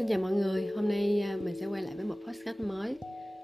Xin chào mọi người, hôm nay à, mình sẽ quay lại với một podcast mới.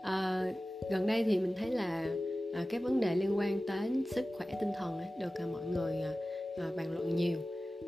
À, Gần đây thì mình thấy là à, cái vấn đề liên quan tới sức khỏe tinh thần ấy, được à, mọi người à, à, bàn luận nhiều.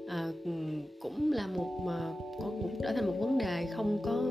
À, cũng là một mà cũng trở thành một vấn đề không có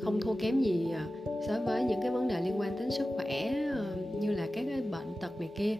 không thua kém gì à, so với những cái vấn đề liên quan đến sức khỏe à, như là các cái bệnh tật này kia.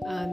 À,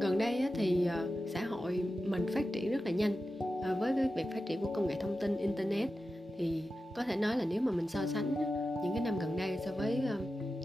gần đây thì à, xã hội mình phát triển rất là nhanh à, với cái việc phát triển của công nghệ thông tin internet thì có thể nói là nếu mà mình so sánh những cái năm gần đây so với ờ,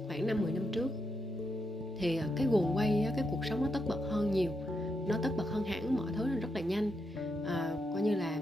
khoảng năm 10 năm trước thì ờ, cái guồng quay cái cuộc sống nó tất bật hơn nhiều nó tất bật hơn hẳn mọi thứ nó rất là nhanh. À, coi như là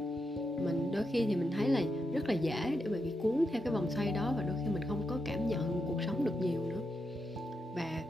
mình đôi khi thì mình thấy là rất là dễ để mà bị cuốn theo cái vòng xoay đó và đôi khi mình không có cảm nhận cuộc sống được nhiều nữa. Và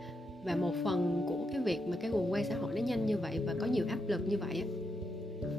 và một phần của cái việc mà cái guồng quay xã hội nó nhanh như vậy và có nhiều áp lực như vậy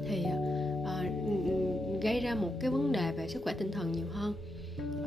thì gây ra một cái vấn đề về sức khỏe tinh thần nhiều hơn.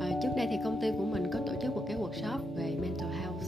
À, trước đây thì công ty của mình có tổ chức một cái workshop về mental health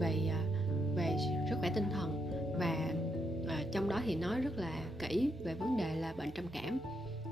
về ờ, về sức khỏe tinh thần và à, trong đó thì nói rất là kỹ về vấn đề là bệnh trầm cảm.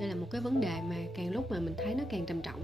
Đây là một cái vấn đề mà càng lúc mà mình thấy nó càng trầm trọng.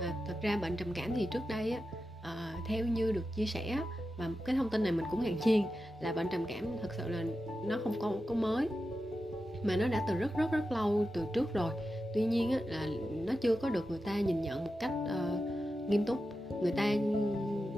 À, thật ra bệnh trầm cảm thì trước đây á, à, theo như được chia sẻ và cái thông tin này mình cũng ngạc nhiên là bệnh trầm cảm thật sự là nó không có có mới mà nó đã từ rất rất rất lâu từ trước rồi. Tuy nhiên á, là nó chưa có được người ta nhìn nhận một cách uh, nghiêm túc. Người ta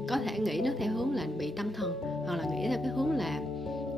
có thể nghĩ nó theo hướng là bị tâm thần hoặc là nghĩ theo cái hướng là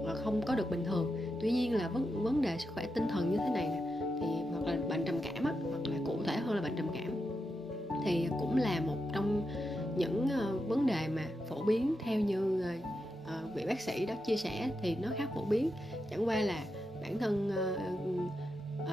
ờ, không có được bình thường. Tuy nhiên là vấn vấn đề sức khỏe tinh thần như thế này thì hoặc là bệnh trầm cảm á, hoặc là cụ thể hơn là bệnh trầm cảm thì cũng là một trong những uh, vấn đề mà phổ biến theo như uh, vị bác sĩ đó chia sẻ thì nó khá phổ biến. Chẳng qua là bản thân uh,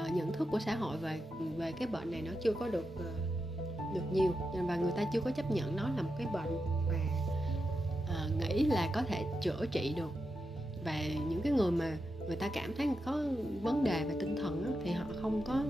uh, nhận thức của xã hội về về cái bệnh này nó chưa có được uh, được nhiều và người ta chưa có chấp nhận nó là một cái bệnh mà uh, nghĩ là có thể chữa trị được. Và những cái người mà người ta cảm thấy có vấn đề về tinh thần đó, thì họ không có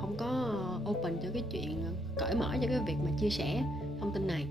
không có open cho cái chuyện cởi mở cho cái việc mà chia sẻ thông tin này.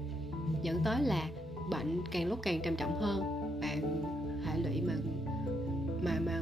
Dẫn tới là bệnh càng lúc càng trầm trọng hơn và hệ lụy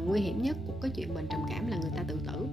nguy hiểm nhất của cái chuyện bệnh trầm cảm là người ta tự tử.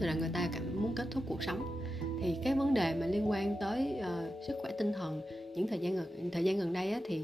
Là người ta cảm muốn kết thúc cuộc sống. Thì cái vấn đề mà liên quan tới uh, sức khỏe tinh thần những thời gian gần thời gian gần đây á, thì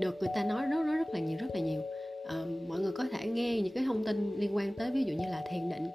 được người ta nói rất rất rất là nhiều rất là nhiều. Uh, mọi người có thể nghe những cái thông tin liên quan tới ví dụ như là thiền định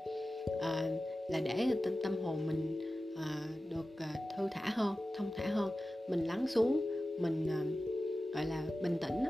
uh, là để tâm, tâm hồn mình uh, được uh, thư thả hơn thông thả hơn mình lắng xuống mình uh, gọi là bình tĩnh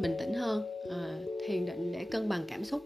bình tĩnh hơn à, thiền định để cân bằng cảm xúc.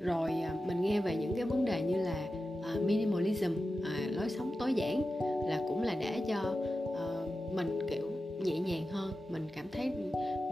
Rồi à, mình nghe về những cái vấn đề như là à, minimalism à, lối sống tối giản là cũng là để cho à, mình kiểu nhẹ nhàng hơn. Mình cảm thấy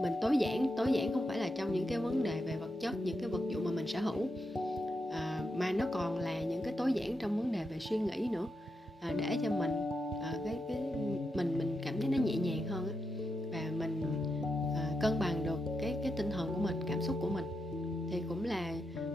mình tối giản tối giản không phải là trong những cái vấn đề về vật chất những cái vật dụng mà mình sở hữu. À, mà nó còn là những cái tối giản trong vấn đề về suy nghĩ nữa à, để cho mình à, cái cái mình mình cảm thấy nó nhẹ nhàng hơn á. Và mình à, cân bằng được xúc của mình. Thì cũng là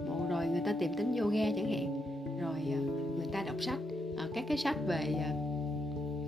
một rồi người ta tìm tính yoga chẳng hạn. Rồi ờ, người ta đọc sách ờ, các cái sách về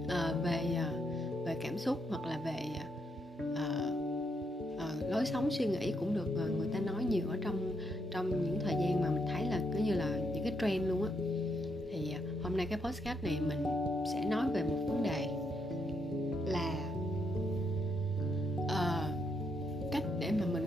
ờ, về về cảm xúc hoặc là về lối sống suy nghĩ cũng được người ta nói nhiều ở trong trong những thời gian mà mình thấy là cứ như là những cái trend luôn á. Thì hôm nay cái podcast này mình sẽ nói về một vấn đề là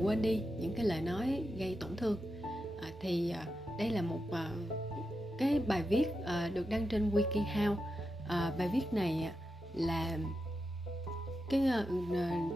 quên đi những cái lời nói gây tổn thương. À, thì à, đây là một à, cái bài viết à, được đăng trên WikiHow. À, bài viết này à, là cái à, à,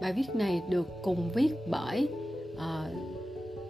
bài viết này được cùng viết bởi à,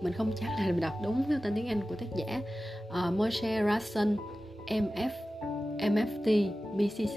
mình không chắc là mình đọc đúng cái tên tiếng Anh của tác giả à, Moshe Rasson MF MFT BCC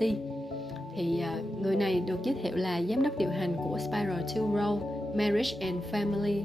thì à, người này được giới thiệu là giám đốc điều hành của Spiral to Row Marriage and Family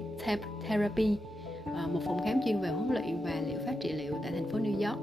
Therapy à, một phòng khám chuyên về huấn luyện và liệu pháp trị liệu tại thành phố New York.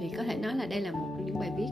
Thì có thể nói là đây là một trong những bài viết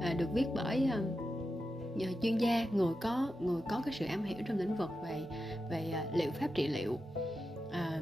à, được viết bởi à, chuyên gia người có người có cái sự am hiểu trong lĩnh vực về về liệu pháp trị liệu. À,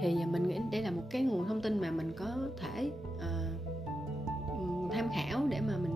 thì mình nghĩ đây là một cái nguồn thông tin mà mình có thể uh, tham khảo để mà mình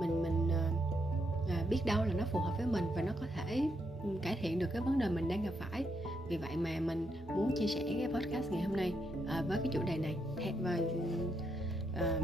mình mình uh, biết đâu là nó phù hợp với mình và nó có thể cải thiện được cái vấn đề mình đang gặp phải. Vì vậy mà mình muốn chia sẻ cái podcast ngày hôm nay à, với cái chủ đề này. Và à,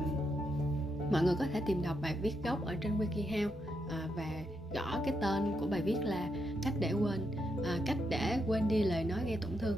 mọi người có thể tìm đọc bài viết gốc ở trên wikihow à, và gõ cái tên của bài viết là cách để quên à, cách để quên đi lời nói gây tổn thương.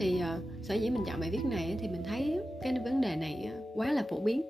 Thì uh, sở dĩ mình chọn bài viết này thì mình thấy cái vấn đề này quá là phổ biến.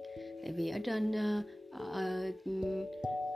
Tại vì ở trên uh, uh,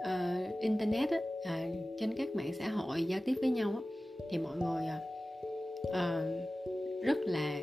uh, internet á, uh, trên các mạng xã hội giao tiếp với nhau á, thì mọi người uh, rất là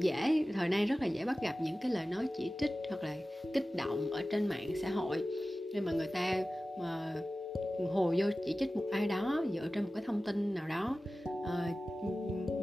dễ thời nay rất là dễ bắt gặp những cái lời nói chỉ trích hoặc là kích động ở trên mạng xã hội. Nên mà người ta mà hồ vô chỉ trích một ai đó dựa trên một cái thông tin nào đó uh,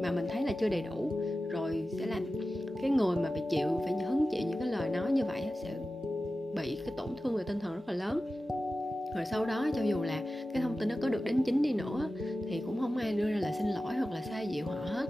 mà mình thấy là chưa đầy đủ rồi sẽ làm cái người mà bị chịu phải hứng chịu những cái lời nói như vậy sẽ bị cái tổn thương về tinh thần rất là lớn rồi sau đó cho dù là cái thông tin nó có được đến chính đi nữa thì cũng không ai đưa ra lời xin lỗi hoặc là sai dịu họ hết.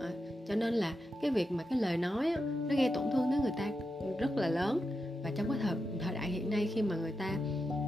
À, cho nên là cái việc mà cái lời nói á, nó gây tổn thương đến người ta rất là lớn. Và trong cái thời thời đại hiện nay khi mà người ta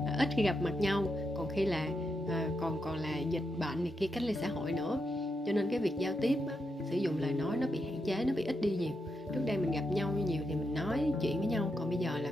à, ít khi gặp mặt nhau còn khi là à, còn còn là dịch bệnh này kia cách ly xã hội nữa. Cho nên cái việc giao tiếp á, sử dụng lời nói nó bị hạn chế nó bị ít đi nhiều. Trước đây mình gặp nhau nhiều thì mình nói chuyện với nhau còn bây giờ là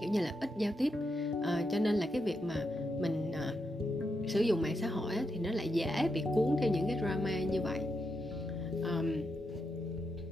kiểu như là ít giao tiếp à, cho nên là cái việc mà mình à, sử dụng mạng xã hội á, thì nó lại dễ bị cuốn theo những cái drama như vậy. Um,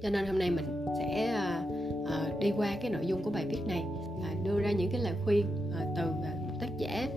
cho nên hôm nay mình sẽ uh, uh, đi qua cái nội dung của bài viết này uh, đưa ra những cái lời khuyên uh, từ một tác giả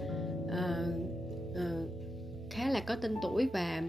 uh, uh, khá là có tên tuổi và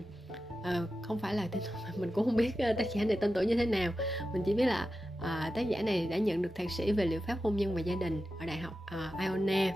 uh, không phải là tên tuổi mình cũng không biết uh, tác giả này tên tuổi như thế nào. Mình chỉ biết là uh, tác giả này đã nhận được thạc sĩ về liệu pháp hôn nhân và gia đình ở đại học uh, Iona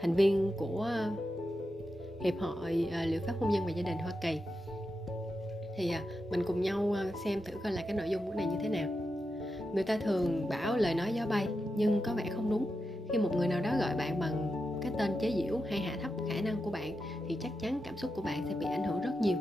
thành viên của ờ, hiệp hội ờ, liệu pháp hôn nhân và gia đình Hoa Kỳ. Thì ờ, mình cùng nhau xem thử coi là cái nội dung của này như thế nào. Người ta thường bảo lời nói gió bay nhưng có vẻ không đúng. Khi một người nào đó gọi bạn bằng cái tên chế giễu hay hạ thấp khả năng của bạn thì chắc chắn cảm xúc của bạn sẽ bị ảnh hưởng rất nhiều.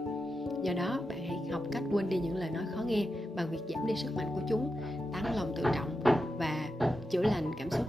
Do đó, bạn hãy học cách quên đi những lời nói khó nghe bằng việc giảm đi sức mạnh của chúng tăng lòng tự trọng và chữa lành cảm xúc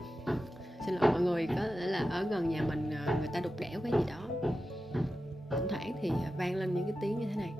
xin lỗi mọi người có lẽ là ở gần nhà mình à, người ta đục đẽo cái gì đó. Thỉnh thoảng thì à, vang lên những cái tiếng như thế này.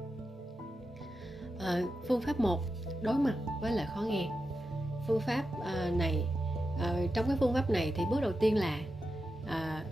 À, phương pháp 1 đối mặt với lời khó nghe. Phương pháp à, này à, trong cái phương pháp này thì bước đầu tiên là à,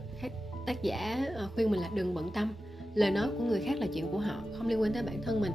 tác giả à, khuyên mình là đừng bận tâm. Lời nói của người khác là chuyện của họ không liên quan tới bản thân mình.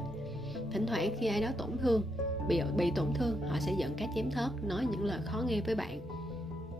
Thỉnh thoảng khi ai đó tổn thương bị bị tổn thương họ sẽ giận cá chém thớt nói những lời khó nghe với bạn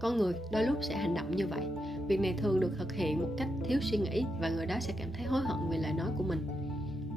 con người đôi lúc sẽ hành động như vậy. Việc này thường được thực hiện một cách thiếu suy nghĩ và người đó sẽ cảm thấy hối hận vì lời nói của mình.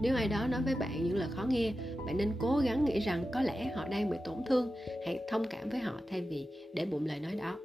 Nếu ai đó nói với bạn những lời khó nghe bạn nên cố gắng nghĩ rằng có lẽ họ đang bị tổn thương hãy thông cảm với họ thay vì để bụng lời nói đó.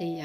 Thì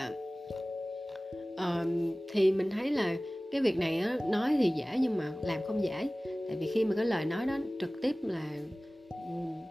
uh, thì mình thấy là cái việc này á, nói thì dễ nhưng mà làm không dễ. Tại vì khi mà cái lời nói đó trực tiếp là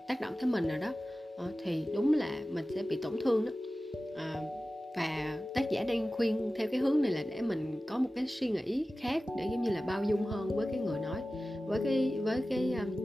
tác động tới mình rồi đó ờ, thì đúng là mình sẽ bị tổn thương đó à, và tác giả đang khuyên theo cái hướng này là để mình có một cái suy nghĩ khác để giống như là bao dung hơn với cái người nói với cái với cái um,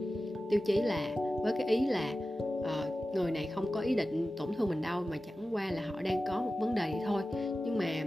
tiêu chí là với cái ý là uh, người này không có ý định tổn thương mình đâu mà chẳng qua là họ đang có một vấn đề thôi. Nhưng mà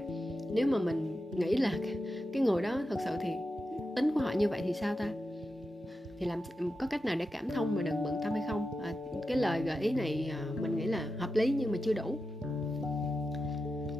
nếu mà mình nghĩ là cái người đó thật sự thì tính của họ như vậy thì sao ta? Thì làm có cách nào để cảm thông mà đừng bận tâm hay không? À, cái lời gợi ý này à, mình nghĩ là hợp lý nhưng mà chưa đủ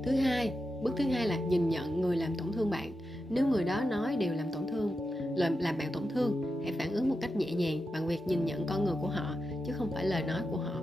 thứ hai bước thứ hai là nhìn nhận người làm tổn thương bạn. Nếu người đó nói đều làm tổn thương làm, làm bạn tổn thương hãy phản ứng một cách nhẹ nhàng bằng việc nhìn nhận con người của họ chứ không phải lời nói của họ.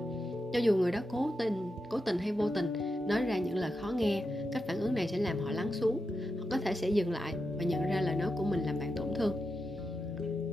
Cho dù người đó cố tình cố tình hay vô tình nói ra những lời khó nghe cách phản ứng này sẽ làm họ lắng xuống. Họ có thể sẽ dừng lại và nhận ra lời nói của mình làm bạn tổn thương.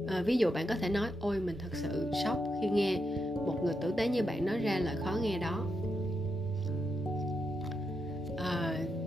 À, ví dụ bạn có thể nói ôi mình thật sự sốc khi nghe một người tử tế như bạn nói ra lời khó nghe đó.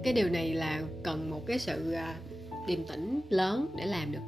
Cái điều này là cần một cái sự à, điềm tĩnh lớn để làm được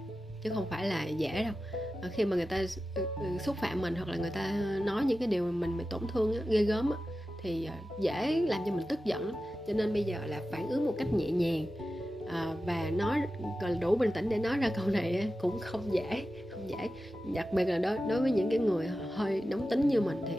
chứ không phải là dễ đâu. Ờ, khi mà người ta ừ, ừ, xúc phạm mình hoặc là người ta nói những cái điều mà mình bị tổn thương á, ghê gớm á, thì à, dễ làm cho mình tức giận cho nên bây giờ là phản ứng một cách nhẹ nhàng à, và nói còn đủ bình tĩnh để nói ra câu này cũng không dễ không dễ. Đặc biệt là đối đối với những cái người hơi nóng tính như mình thì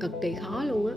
cực kỳ khó luôn á.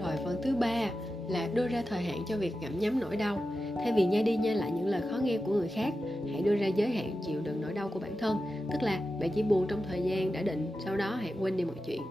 Rồi phần thứ ba là đưa ra thời hạn cho việc gặm nhấm nỗi đau. Thay vì nhai đi nhai lại những lời khó nghe của người khác, hãy đưa ra giới hạn chịu đựng nỗi đau của bản thân, tức là bạn chỉ buồn trong thời gian đã định, sau đó hãy quên đi mọi chuyện.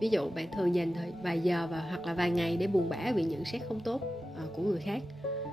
Ví dụ, bạn thường dành thời, vài giờ và, hoặc là vài ngày để buồn bã vì nhận xét không tốt ờ, của người khác.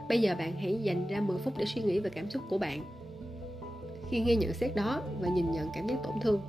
Bây giờ bạn hãy dành ra 10 phút để suy nghĩ về cảm xúc của bạn. Khi nghe nhận xét đó và nhìn nhận cảm giác tổn thương,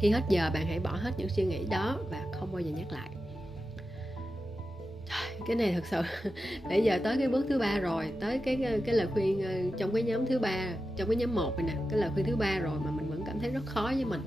khi hết giờ bạn hãy bỏ hết những suy nghĩ đó và không bao giờ nhắc lại cái này thật sự bây giờ tới cái bước thứ ba rồi tới cái cái lời khuyên ờ, trong cái nhóm thứ ba trong cái nhóm một này nè cái lời khuyên thứ ba rồi mà mình vẫn cảm thấy rất khó với mình.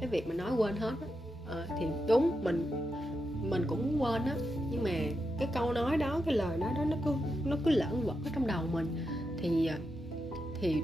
Cái việc mà nói quên hết á à, thì đúng mình mình cũng quên á nhưng mà cái câu nói đó cái lời nói đó nó cứ nó cứ lẫn vẩn ở trong đầu mình. Thì ờ, thì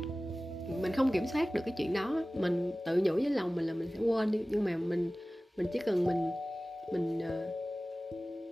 mình không kiểm soát được cái chuyện đó mình tự nhủ với lòng mình là mình sẽ quên đi nhưng mà mình mình chỉ cần mình mình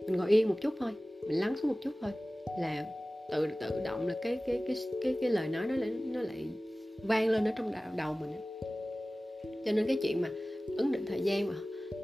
mình ngồi yên một chút thôi mình lắng xuống một chút thôi là tự tự động là cái cái cái cái cái lời nói nó lại nó lại vang lên ở trong đầu, đầu mình cho nên cái chuyện mà ấn định thời gian mà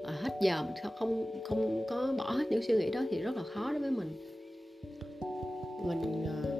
hết giờ mình không không không có bỏ hết những suy nghĩ đó thì rất là khó đối với mình. Mình ờ,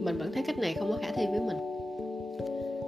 mình vẫn thấy cách này không có khả thi với mình.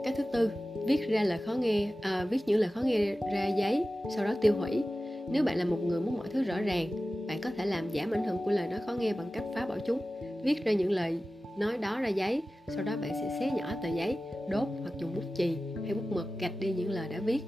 Cái thứ tư viết ra lời khó nghe à, viết những lời khó nghe ra giấy sau đó tiêu hủy nếu bạn là một người muốn mọi thứ rõ ràng bạn có thể làm giảm ảnh hưởng của lời nói khó nghe bằng cách phá bỏ chúng viết ra những lời nói đó ra giấy sau đó bạn sẽ xé nhỏ tờ giấy đốt hoặc dùng bút chì hay bút mực gạch đi những lời đã viết.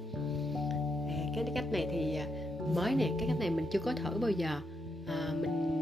À, cái cách này thì à, mới nè cái cách này mình chưa có thử bao giờ. À, mình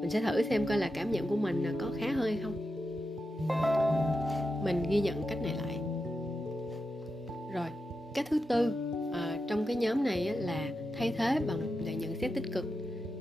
mình sẽ thử xem coi là cảm nhận của mình à, có khá hơn hay không. Mình ghi nhận cách này lại. Rồi cái thứ tư trong cái nhóm này là thay thế bằng lời nhận xét tích cực.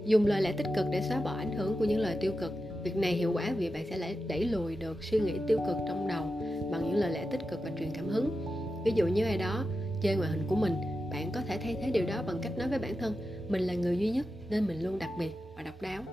Dùng lời lẽ tích cực để xóa bỏ ảnh hưởng của những lời tiêu cực. Việc này hiệu quả vì bạn sẽ đẩy lùi được suy nghĩ tiêu cực trong đầu bằng những lời lẽ tích cực và truyền cảm hứng. Ví dụ như ai đó chơi ngoại hình của mình bạn có thể thay thế điều đó bằng cách nói với bản thân mình là người duy nhất nên mình luôn đặc biệt và độc đáo.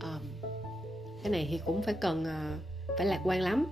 À, cái này thì cũng phải cần ờ, phải lạc quan lắm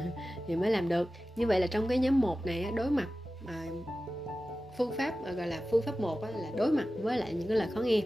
thì mới làm được. Như vậy là trong cái nhóm một này đối mặt ờ, phương pháp ờ, gọi là phương pháp một là đối mặt với lại những cái lời khó nghe.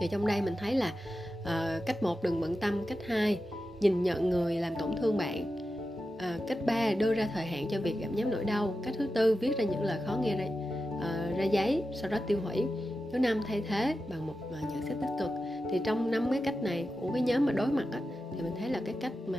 Thì trong đây mình thấy là uh, cách một đừng bận tâm cách hai nhìn nhận người làm tổn thương bạn. À, cách ba đưa ra thời hạn cho việc giảm nhắm nỗi đau. Cách thứ tư viết ra những lời khó nghe ra, uh, ra giấy sau đó tiêu hủy. Thứ năm thay thế bằng một uh, nhận xét tích cực. Thì trong năm cái cách này của cái nhóm mà đối mặt á, thì mình thấy là cái cách mà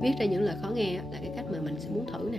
viết ra những lời khó nghe á, là cái cách mà mình sẽ muốn thử nè.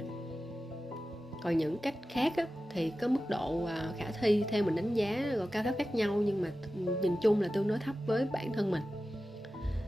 Còn những cách khác á, thì có mức độ à, khả thi theo mình đánh giá rồi cao thấp khác nhau nhưng mà nhìn chung là tương đối thấp với bản thân mình.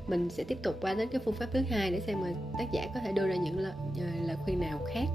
Mình sẽ tiếp tục qua đến cái phương pháp thứ hai để xem mà tác giả có thể đưa ra những lời, à, lời khuyên nào khác.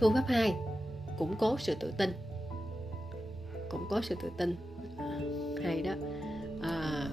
Phương pháp 2 củng cố sự tự tin. Củng cố sự tự tin. À, hay đó. À,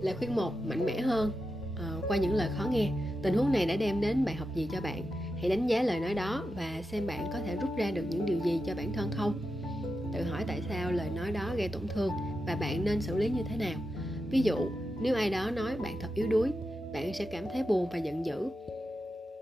lời khuyên một mạnh mẽ hơn. À, qua những lời khó nghe tình huống này đã đem đến bài học gì cho bạn? Hãy đánh giá lời nói đó và xem bạn có thể rút ra được những điều gì cho bản thân không? Tự hỏi tại sao lời nói đó gây tổn thương và bạn nên xử lý như thế nào? Ví dụ nếu ai đó nói bạn thật yếu đuối bạn sẽ cảm thấy buồn và giận dữ.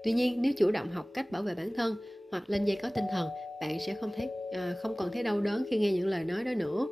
Tuy nhiên nếu chủ động học cách bảo vệ bản thân hoặc lên dây có tinh thần bạn sẽ không thấy à, không còn thấy đau đớn khi nghe những lời nói đó nữa.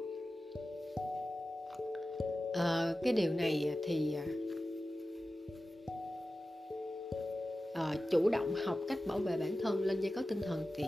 À, cái điều này thì à, uh, chủ động học cách bảo vệ bản thân lên dây có tinh thần thì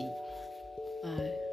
uh,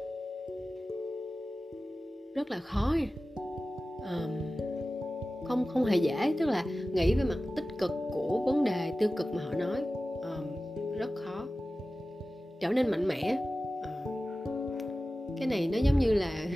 rất là khó um, không không hề dễ tức là nghĩ về mặt tích cực của vấn đề tiêu cực mà họ nói um, rất khó. Trở nên mạnh mẽ uh, cái này nó giống như là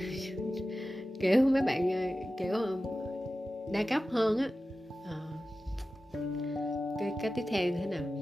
kiểu mấy bạn ờ, kiểu đa cấp hơn á. À, cái cái tiếp theo như thế nào?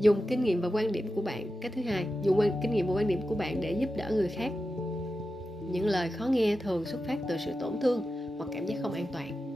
Dùng kinh nghiệm và quan điểm của bạn. Cách thứ hai dùng quan, kinh nghiệm và quan điểm của bạn để giúp đỡ người khác. Những lời khó nghe thường xuất phát từ sự tổn thương hoặc cảm giác không an toàn.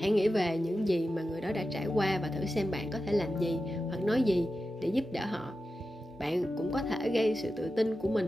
Hãy nghĩ về những gì mà người đó đã trải qua và thử xem bạn có thể làm gì hoặc nói gì để giúp đỡ họ. Bạn cũng có thể gây sự tự tin của mình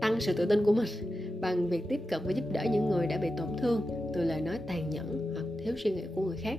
tăng sự tự tin của mình bằng việc tiếp cận và giúp đỡ những người đã bị tổn thương từ lời nói tàn nhẫn hoặc thiếu suy nghĩ của người khác.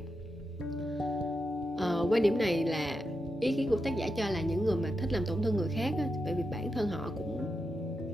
À, quan điểm này là ý kiến của tác giả cho là những người mà thích làm tổn thương người khác á, bởi vì bản thân họ cũng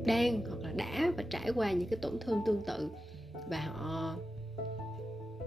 đang hoặc là đã và trải qua những cái tổn thương tương tự và họ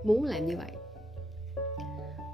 muốn làm như vậy.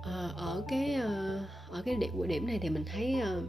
À, ở cái ờ, ở cái điểm của điểm này thì mình thấy ờ,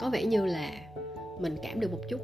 có vẻ như là mình cảm được một chút.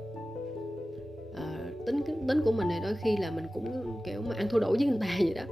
Tính tính của mình này đôi khi là mình cũng kiểu mà ăn thua đủ với người ta vậy đó.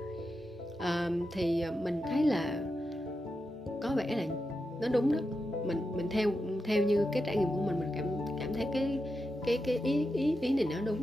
À, thì mình thấy là có vẻ là nó đúng đó. Mình mình theo theo như cái trải nghiệm của mình mình cảm cảm thấy cái cái cái ý ý ý này nó đúng.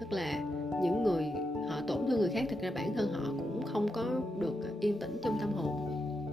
Tức là những người họ tổn thương người khác thực ra bản thân họ cũng không có được yên tĩnh trong tâm hồn.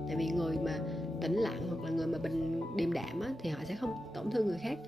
Tại vì người mà tĩnh lặng hoặc là người mà bình điềm đạm á, thì họ sẽ không tổn thương người khác.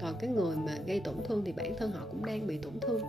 Còn cái người mà gây tổn thương thì bản thân họ cũng đang bị tổn thương.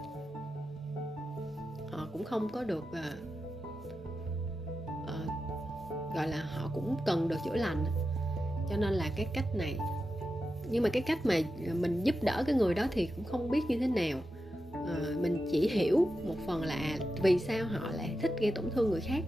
Họ cũng không có được à, gọi là họ cũng cần được chữa lành. Cho nên là cái cách này nhưng mà cái cách mà mình giúp đỡ cái người đó thì cũng không biết như thế nào. À, mình chỉ hiểu một phần là vì sao họ lại thích gây tổn thương người khác.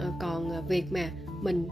À, còn việc mà mình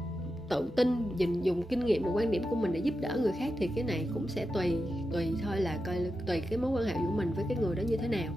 tự tin dùng, dùng kinh nghiệm và quan điểm của mình để giúp đỡ người khác thì cái này cũng sẽ tùy tùy thôi là coi tùy cái mối quan hệ của mình với cái người đó như thế nào.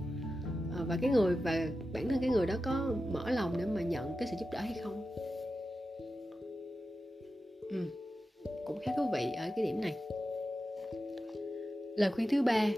Ờ, và cái người, và bản thân cái người đó có mở lòng để mà nhận cái sự giúp đỡ hay không? Ừ. cũng khá thú vị ở cái điểm này. Lời khuyên thứ ba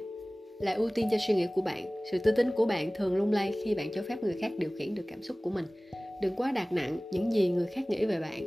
là ưu tiên cho suy nghĩ của bạn. Sự tự tin của bạn thường lung lay khi bạn cho phép người khác điều khiển được cảm xúc của mình. Đừng quá đặt nặng những gì người khác nghĩ về bạn.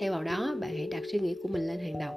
Thay vào đó, bạn hãy đặt suy nghĩ của mình lên hàng đầu.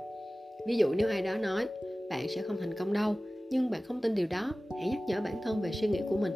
Ví dụ nếu ai đó nói, bạn sẽ không thành công đâu nhưng bạn không tin điều đó, hãy nhắc nhở bản thân về suy nghĩ của mình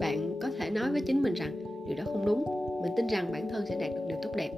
bạn có thể nói với chính mình rằng điều đó không đúng. Mình tin rằng bản thân sẽ đạt được điều tốt đẹp.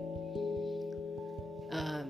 À,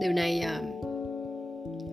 điều này à,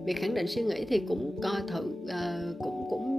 việc khẳng định suy nghĩ thì cũng coi thử à, cũng cũng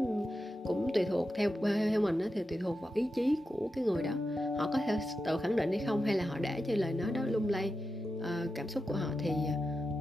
cũng tùy thuộc theo theo mình đó, thì tùy thuộc vào ý chí của cái người đó. Họ có thể tự khẳng định hay không hay là họ để cho lời nói đó lung lay à, cảm xúc của họ thì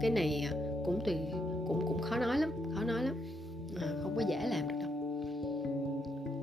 cái này cũng tùy cũng cũng khó nói lắm khó nói lắm. À, không có dễ làm được đâu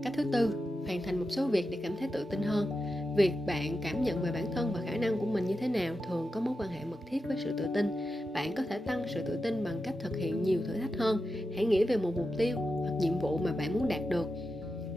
cách thứ tư, hoàn thành một số việc để cảm thấy tự tin hơn. Việc bạn cảm nhận về bản thân và khả năng của mình như thế nào thường có mối quan hệ mật thiết với sự tự tin. Bạn có thể tăng sự tự tin bằng cách thực hiện nhiều thử thách hơn. Hãy nghĩ về một mục tiêu hoặc nhiệm vụ mà bạn muốn đạt được.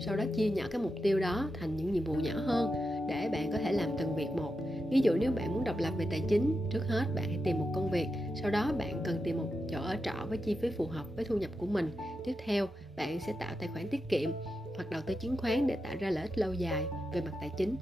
Sau đó chia nhỏ cái mục tiêu đó thành những nhiệm vụ nhỏ hơn để bạn có thể làm từng việc một. Ví dụ nếu bạn muốn độc lập về tài chính, trước hết bạn hãy tìm một công việc, sau đó bạn cần tìm một chỗ ở trọ với chi phí phù hợp với thu nhập của mình. Tiếp theo, bạn sẽ tạo tài khoản tiết kiệm hoặc đầu tư chứng khoán để tạo ra lợi ích lâu dài về mặt tài chính.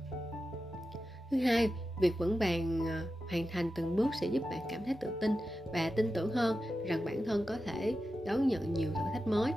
Thứ hai, việc vững vàng ờ, hoàn thành từng bước sẽ giúp bạn cảm thấy tự tin và tin tưởng hơn rằng bản thân có thể đón nhận nhiều thử thách mới.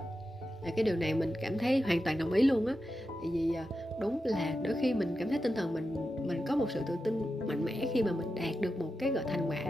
Và cái điều này mình cảm thấy hoàn toàn đồng ý luôn á. Tại vì ờ, đúng là đôi khi mình cảm thấy tinh thần mình mình có một sự tự tin mạnh mẽ khi mà mình đạt được một cái gọi thành quả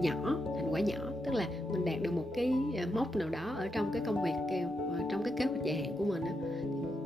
nhỏ, thành quả nhỏ. Tức là mình đạt được một cái ờ, mốc nào đó ở trong cái công việc trong cái kế hoạch dài hạn của mình á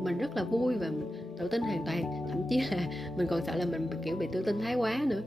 mình rất là vui và mình tự tin hoàn toàn. Thậm chí là mình còn sợ là mình kiểu bị tự tin thái quá nữa.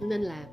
Nên là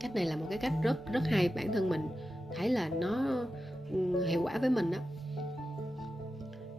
cách này là một cái cách rất rất hay. Bản thân mình thấy là nó ừ, hiệu quả với mình đó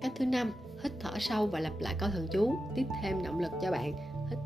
cách thứ năm hít thở sâu và lặp lại câu thần chú tiếp thêm động lực cho bạn. Hít,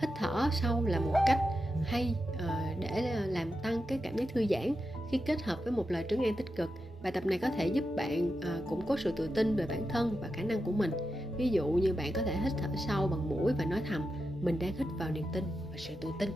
hít thở sâu là một cách hay uh, để ờ, làm tăng cái cảm giác thư giãn khi kết hợp với một lời trấn an tích cực bài tập này có thể giúp bạn ờ, à, củng cố sự tự tin về bản thân và khả năng của mình. Ví dụ như bạn có thể hít thở sâu bằng mũi và nói thầm mình đang hít vào niềm tin và sự tự tin.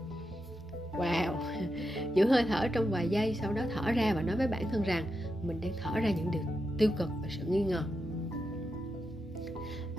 Wow! Giữ hơi thở trong vài giây sau đó thở ra và nói với bản thân rằng mình đang thở ra những điều tiêu cực và sự nghi ngờ.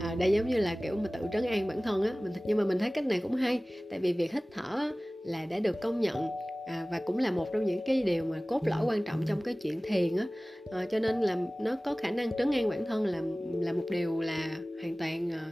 Ờ, à, đây giống như là kiểu mà tự trấn an bản thân á mình nhưng mà mình thấy cách này cũng hay. Tại vì việc hít thở là đã được công nhận à, và cũng là một trong những cái điều mà cốt lõi quan trọng trong cái chuyện thiền á. À, cho nên là nó có khả năng trấn an bản thân là là một điều là hoàn toàn à,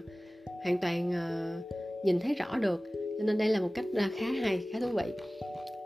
hoàn toàn à, nhìn thấy rõ được. Cho nên đây là một cách khá hay khá thú vị.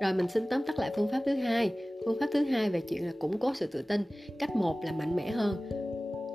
Rồi mình xin tóm tắt lại phương pháp thứ hai. Phương pháp thứ hai về chuyện là củng cố sự tự tin cách một là mạnh mẽ hơn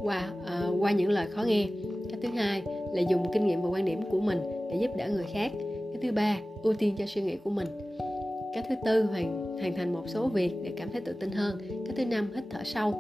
qua uh, qua những lời khó nghe. Cách thứ hai là dùng kinh nghiệm và quan điểm của mình để giúp đỡ người khác. Cái thứ ba ưu tiên cho suy nghĩ của mình. Cái thứ tư hoàn hoàn thành một số việc để cảm thấy tự tin hơn. Cái thứ năm hít thở sâu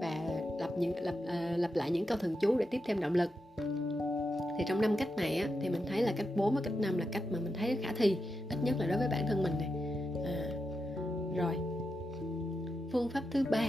và lặp những lặp uh, ờ, lặp lại những câu thần chú để tiếp thêm động lực. Thì trong năm cách này á, thì mình thấy là cách 4 và cách 5 là cách mà mình thấy khả thi ít nhất là đối với bản thân mình này à, rồi. Phương pháp thứ ba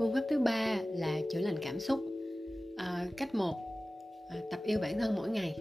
phương pháp thứ ba là chữa lành cảm xúc. À, cách một à, tập yêu bản thân mỗi ngày.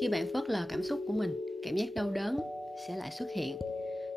Khi bạn phớt lờ cảm xúc của mình cảm giác đau đớn sẽ lại xuất hiện.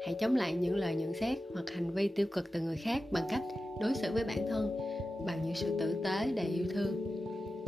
Hãy chống lại những lời nhận xét hoặc hành vi tiêu cực từ người khác bằng cách đối xử với bản thân bằng những sự tử tế đầy yêu thương.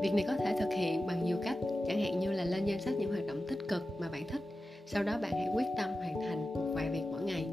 Việc này có thể thực hiện bằng nhiều cách chẳng hạn như là lên danh sách những hoạt động tích cực mà bạn thích. Sau đó bạn hãy quyết tâm hoàn thành một vài việc mỗi ngày.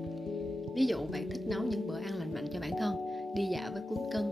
Ví dụ bạn thích nấu những bữa ăn lành mạnh cho bản thân đi dạo với cuốn cân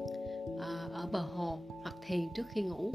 ờ, ở bờ hồ hoặc thiền trước khi ngủ.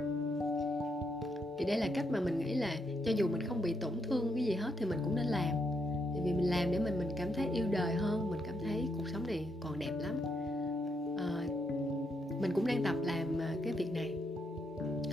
Thì đây là cách mà mình nghĩ là cho dù mình không bị tổn thương cái gì hết thì mình cũng nên làm. Tại vì mình làm để mình mình cảm thấy yêu đời hơn mình cảm thấy cuộc sống này còn đẹp lắm. À, mình cũng đang tập làm ờ, cái việc này.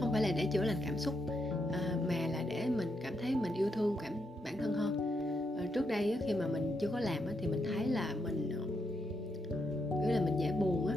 Không phải là để chữa lành cảm xúc à, mà là để mình cảm thấy mình yêu thương cảm bản thân hơn. À, trước đây khi mà mình chưa có làm thì mình thấy là mình mình dễ buồn á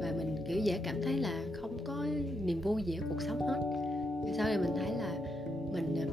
và mình kiểu dễ cảm thấy là không có niềm vui gì ở cuộc sống hết. Thì sau này mình thấy là mình à,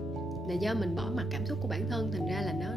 là do mình bỏ mặt cảm xúc của bản thân thành ra là nó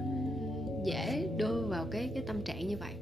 dễ đưa vào cái cái tâm trạng như vậy.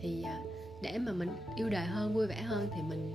Thì à, để mà mình yêu đời hơn vui vẻ hơn thì mình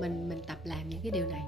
mình mình tập làm những cái điều này.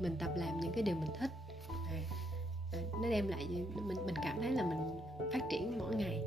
Mình tập làm những cái điều mình thích. À, nó đem lại mình mình cảm thấy là mình phát triển mỗi ngày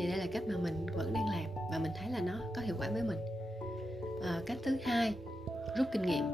thì đây là cách mà mình vẫn đang làm và mình thấy là nó có hiệu quả với mình. À, cách thứ hai rút kinh nghiệm.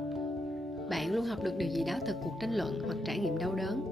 Bạn luôn học được điều gì đó từ cuộc tranh luận hoặc trải nghiệm đau đớn.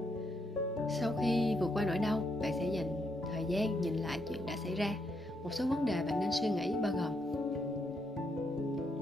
Sau khi vượt qua nỗi đau bạn sẽ dành thời gian nhìn lại chuyện đã xảy ra. Một số vấn đề bạn nên suy nghĩ bao gồm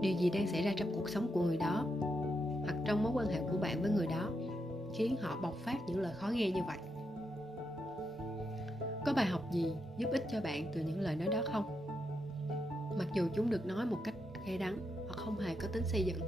điều gì đang xảy ra trong cuộc sống của người đó hoặc trong mối quan hệ của bạn với người đó khiến họ bộc phát những lời khó nghe như vậy có bài học gì giúp ích cho bạn từ những lời nói đó không? Mặc dù chúng được nói một cách cay đắng hoặc không hề có tính xây dựng.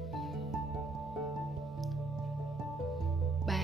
Ba,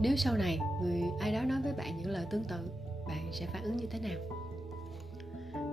nếu sau này người ai đó nói với bạn những lời tương tự, bạn sẽ phản ứng như thế nào?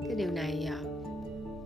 Cái điều này ờ,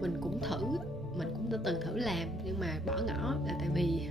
mình cũng thử, mình cũng đã từng thử làm nhưng mà bỏ ngỏ là tại vì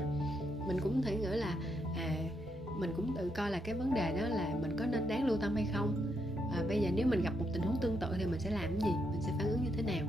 mình cũng thể nghĩ là à mình cũng tự coi là cái vấn đề đó là mình có nên đáng lưu tâm hay không? À, bây giờ nếu mình gặp một tình huống tương tự thì mình sẽ làm cái gì? Mình sẽ phản ứng như thế nào?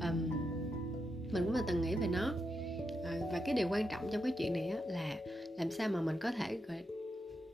Um, mình cũng là từng nghĩ về nó. À, và cái điều quan trọng trong cái chuyện này á, là làm sao mà mình có thể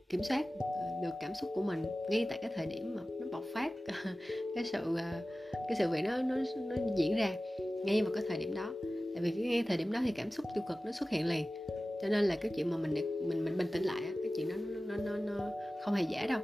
kiểm soát ờ, được cảm xúc của mình ngay tại cái thời điểm mà nó bộc phát cái sự ờ, cái sự việc nó nó nó diễn ra ngay vào cái thời điểm đó. Tại vì cái ngay thời điểm đó thì cảm xúc tiêu cực nó xuất hiện liền. Cho nên là cái chuyện mà mình mình mình bình tĩnh lại cái chuyện đó nó nó nó, nó không hề dễ đâu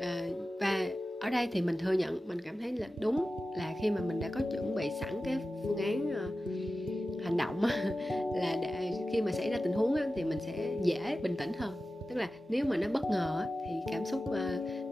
à, và ở đây thì mình thừa nhận mình cảm thấy là đúng là khi mà mình đã có chuẩn bị sẵn cái phương án uh, hành động là để khi mà xảy ra tình huống thì mình sẽ dễ bình tĩnh hơn. Tức là nếu mà nó bất ngờ thì cảm xúc uh,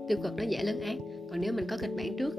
tiêu cực nó dễ lớn án còn nếu mình có kịch bản trước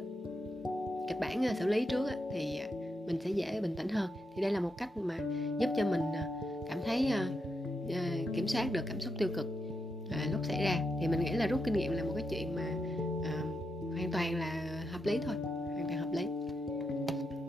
kịch bản xử lý trước thì mình sẽ dễ bình tĩnh hơn. Thì đây là một cách mà giúp cho mình cảm thấy kiểm soát được cảm xúc tiêu cực. À, lúc xảy ra. Thì mình nghĩ là rút kinh nghiệm là một cái chuyện mà uh, hoàn toàn là hợp lý thôi hoàn toàn hợp lý.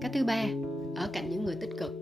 Cái thứ ba ở cạnh những người tích cực.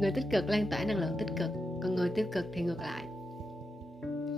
Người tích cực lan tỏa năng lượng tích cực còn người tiêu cực thì ngược lại.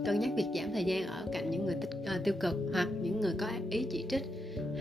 Cân nhắc việc giảm thời gian ở cạnh những người tích, uh, tiêu cực hoặc những người có ý chỉ trích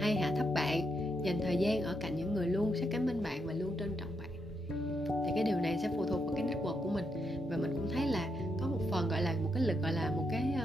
hay hạ thấp bạn dành thời gian ở cạnh những người luôn sát cánh bên bạn và luôn trân trọng bạn. Thì cái điều này sẽ phụ thuộc vào cái network của mình. Và mình cũng thấy là phần gọi là một cái lực gọi là một cái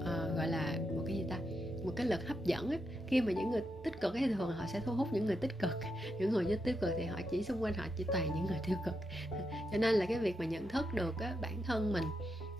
uh, gọi là một cái gì ta? Một cái lực hấp dẫn á. Khi mà những người tích cực thì thường họ sẽ thu hút những người tích cực. Những người rất tiêu cực thì họ chỉ xung quanh họ chỉ toàn những người tiêu cực. Cho nên là cái việc mà nhận thức được á, bản thân mình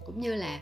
cũng như là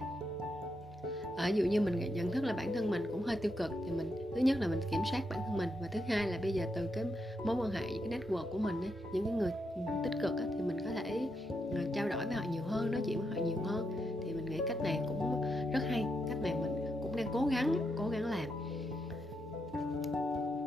ở dụ như mình nhận thức là bản thân mình cũng hơi tiêu cực thì mình thứ nhất là mình kiểm soát bản thân mình và thứ hai là bây giờ từ cái mối quan hệ những cái network của mình ấy, những cái người ừ, tích cực ấy, thì mình có thể ờ, trao đổi với họ nhiều hơn nói chuyện với họ nhiều hơn nghĩ cách này cũng rất hay cách này mình cũng đang cố gắng cố gắng làm.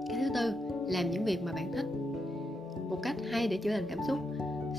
Cái thứ tư làm những việc mà bạn thích một cách hay để chữa lành cảm xúc.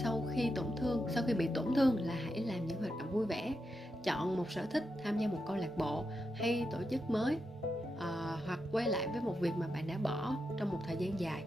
Sau khi tổn thương sau khi bị tổn thương là hãy làm những hoạt động vui vẻ. Chọn một sở thích tham gia một câu lạc bộ hay tổ chức mới à, hoặc quay lại với một việc mà bạn đã bỏ trong một thời gian dài.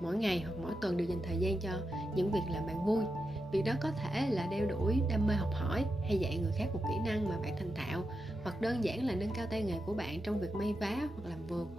Mỗi ngày hoặc mỗi tuần đều dành thời gian cho những việc làm bạn vui việc đó có thể là đeo đuổi đam mê học hỏi hay dạy người khác một kỹ năng mà bạn thành thạo hoặc đơn giản là nâng cao tay nghề của bạn trong việc may vá hoặc làm vườn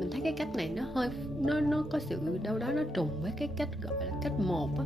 mình thấy cái cách này nó hơi nó nó có sự đâu đó nó trùng với cái cách gọi là cách một á,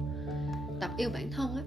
tập yêu bản thân á.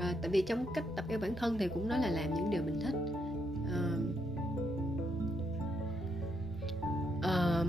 À, tại vì trong cách tập yêu bản thân thì cũng nói là làm những điều mình thích. À, à,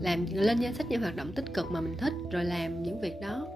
làm lên danh sách những hoạt động tích cực mà mình thích rồi làm những việc đó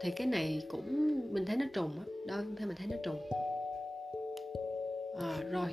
thì cái này cũng mình thấy nó trùng đó, đó theo mình thấy nó trùng. À, rồi.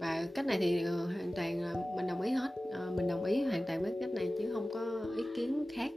Và cách này thì uh, hoàn toàn uh, mình đồng ý hết. Uh, mình đồng ý hoàn toàn với cách này chứ không có ý kiến khác.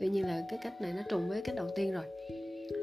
Tuy nhiên là cái cách này nó trùng với cách đầu tiên rồi.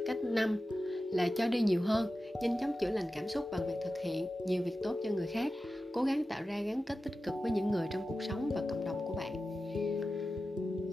Cách năm là cho đi nhiều hơn nhanh chóng chữa lành cảm xúc bằng việc thực hiện nhiều việc tốt cho người khác cố gắng tạo ra gắn kết tích cực với những người trong cuộc sống và cộng đồng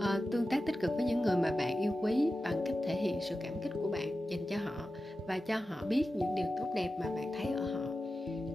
à, tương tác tích cực với những người mà bạn yêu quý bằng cách thể hiện sự cảm kích của bạn dành cho họ và cho họ biết những điều tốt đẹp mà bạn thấy ở họ.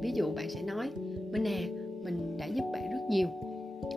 Ví dụ bạn sẽ nói minh à mình đã giúp bạn rất nhiều.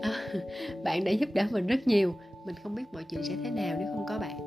À, bạn đã giúp đỡ mình rất nhiều mình không biết mọi chuyện sẽ thế nào nếu không có bạn.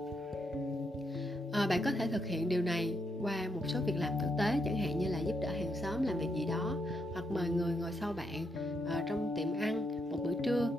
À, bạn có thể thực hiện điều này qua một số việc làm thực tế chẳng hạn như là giúp đỡ hàng xóm làm việc gì đó hoặc mời người ngồi sau bạn à, trong tiệm ăn một bữa trưa.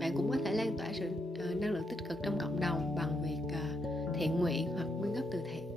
Bạn cũng có thể lan tỏa sự uh, năng lượng tích cực trong cộng đồng bằng việc uh, thiện nguyện hoặc quyên góp từ thiện.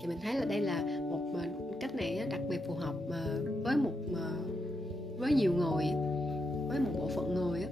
Thì mình thấy là đây là một uh, cách này đặc biệt phù hợp uh, với một uh, với nhiều người với một bộ phận người á.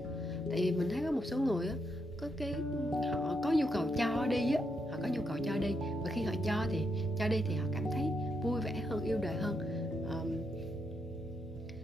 Tại vì mình thấy có một số người á có cái họ có nhu cầu cho đi á họ có nhu cầu cho đi. Và khi họ cho thì cho đi thì họ cảm thấy vui vẻ hơn yêu đời hơn. Um,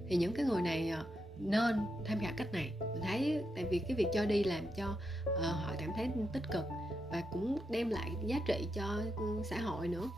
thì những cái người này nên tham khảo cách này. Mình thấy tại vì cái việc cho đi làm cho uh, họ cảm thấy tích cực và cũng đem lại giá trị cho ừ, xã hội nữa.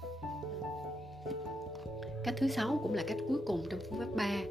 Cách thứ sáu cũng là cách cuối cùng trong phương pháp 3 à,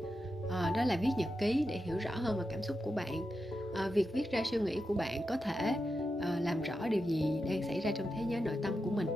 ờ, đó là viết nhật ký để hiểu rõ hơn về cảm xúc của bạn. À, việc viết ra suy nghĩ của bạn có thể à, làm rõ điều gì đang xảy ra trong thế giới nội tâm của mình.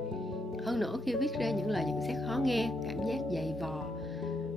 Hơn nữa khi viết ra những lời nhận xét khó nghe cảm giác dày vò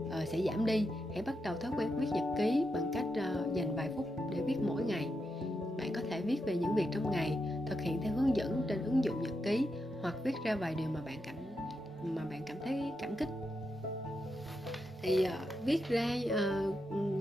uh, sẽ giảm đi. Hãy bắt đầu thói quen viết nhật ký bằng cách uh, dành vài phút để viết mỗi ngày. Bạn có thể viết về những việc trong ngày thực hiện theo hướng dẫn trên ứng dụng nhật ký hoặc viết ra vài điều mà bạn cảm mà bạn cảm thấy cảm kích. Thì uh, viết ra uh,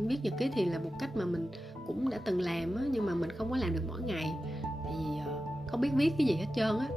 viết nhật ký thì là một cách mà mình cũng đã từng làm á, nhưng mà mình không có làm được mỗi ngày. Tại vì uh, không biết viết cái gì hết trơn á.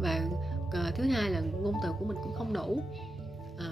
Và uh, thứ hai là ngôn từ của mình cũng không đủ. Uh,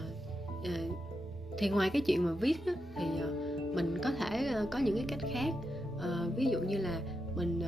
uh, thì ngoài cái chuyện mà viết á, thì ờ, mình có thể ờ, có những cái cách khác. À, ví dụ như là mình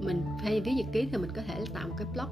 mình hay viết nhật ký thì mình có thể tạo một cái blog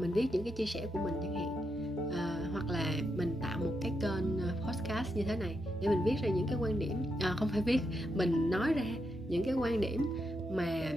mình viết những cái chia sẻ của mình chẳng hạn. À, hoặc là mình tạo một cái kênh podcast như thế này để mình viết ra những cái quan điểm. À, không phải viết mình nói ra những cái quan điểm mà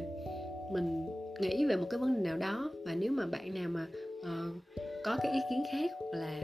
mình nghĩ về một cái vấn đề nào đó. Và nếu mà bạn nào mà uh, có cái ý kiến khác hoặc là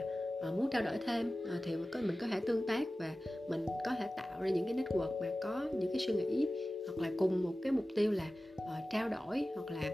uh, muốn trao đổi thêm ờ, thì mình có, mình có thể tương tác và mình có thể tạo ra những cái network mà có những cái suy nghĩ hoặc là cùng một cái mục tiêu là ờ, trao đổi hoặc là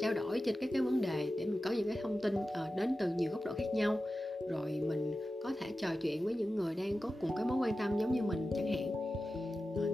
trao đổi trên các cái vấn đề để mình có những cái thông tin đến từ nhiều góc độ khác nhau. Rồi mình có thể trò chuyện với những người đang có cùng cái mối quan tâm giống như mình chẳng hạn.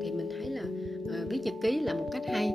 Thì mình thấy là viết nhật ký là một cách hay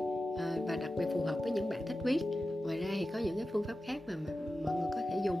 và đặc biệt phù hợp với những bạn thích viết. Ngoài ra thì có những cái phương pháp khác mà, mà mọi người có thể dùng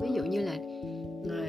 ví dụ như là ờ,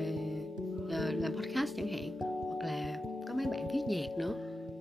ờ, làm podcast chẳng hạn, hoặc là có mấy bạn viết nhạc nữa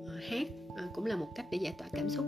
ờ, hát cũng là một cách để giải tỏa cảm xúc.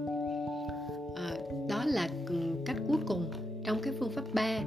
Đó là ừ, cách cuối cùng trong cái phương pháp 3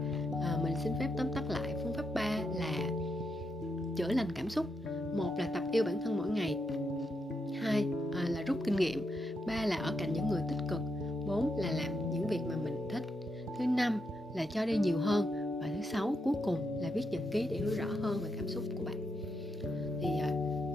mình xin phép tóm tắt lại, phương pháp 3 là chữa lành cảm xúc. Một là tập yêu bản thân mỗi ngày. Hai là rút kinh nghiệm. Ba là ở cạnh những người tích cực. Bốn là làm những việc mà mình thích. Thứ năm là cho đi nhiều hơn và thứ sáu cuối cùng là viết nhật ký để hiểu rõ hơn về cảm xúc của bạn. Thì à,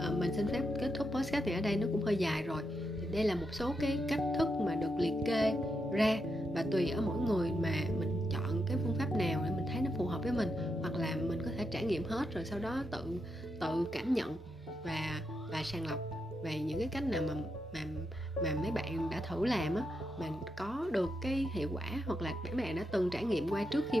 à, mình xin phép kết thúc podcast này ở đây nó cũng hơi dài rồi. Thì đây là một số cái cách thức mà được liệt kê ra và tùy ở mỗi người mà mình chọn cái phương pháp nào để mình thấy nó phù hợp với mình hoặc là mình có thể trải nghiệm hết rồi sau đó tự tự cảm nhận và và sàng lọc về những cái cách nào mà mà mà mấy bạn đã thử làm á mà có được cái hiệu quả hoặc là các bạn đã từng trải nghiệm qua trước khi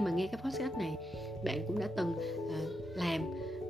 mà nghe cái podcast này bạn cũng đã từng uh, làm.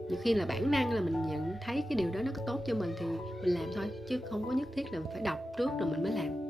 Nhiều khi là bản năng là mình nhận thấy cái điều đó nó có tốt cho mình thì mình làm thôi chứ không có nhất thiết là phải đọc trước rồi mình mới làm.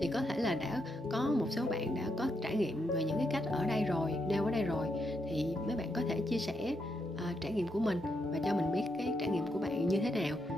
Thì có thể là đã có một số bạn đã có trải nghiệm về những cái cách ở đây rồi nêu ở đây rồi thì mấy bạn có thể chia sẻ uh, trải nghiệm của mình và cho mình biết cái trải nghiệm của bạn như thế nào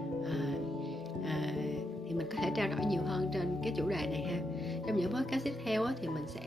có thể trao đổi nhiều hơn trên cái chủ đề này ha. Trong những podcast tiếp theo á, thì mình sẽ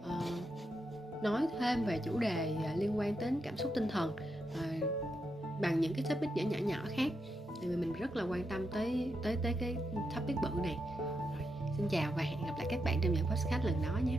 uh, nói thêm về chủ đề à, liên quan đến cảm xúc tinh thần uh, bằng những cái topic nhỏ nhỏ nhỏ khác. Thì mình rất là quan tâm tới tới tới cái topic bự này. Rồi xin chào và hẹn gặp lại các bạn trong những podcast lần đó nhé.